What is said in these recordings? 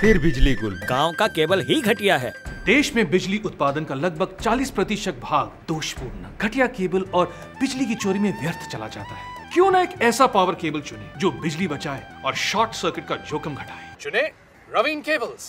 फिर बिजली गुल। गाँव का केबल ही घटिया है। देश में बिजली उत्पादन का लगभग 40 प्रतिशत भाग दोषपूर्ण। घटिया केबल और बिजली की चोरी में व्यर्थ चला जाता है। क्यों ना एक ऐसा पावर केबल चुने जो बिजली बचाए और शॉर्ट सर्किट का जोखिम घटाए। चुने रवीन केबल्स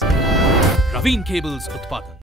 रवीन केबल्स उत्पादन।